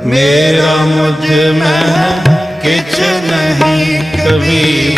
मेरा मुझ में किछ नहीं कभी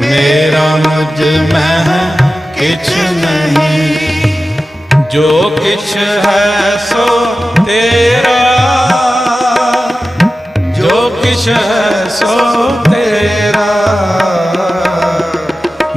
मेरा मुझ में किछ नहीं जो किछ है सो तेरा जो किछ है सो तेरा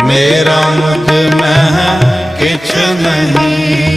मेरा मुझ में किछ नहीं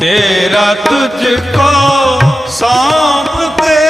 तेरा तुझको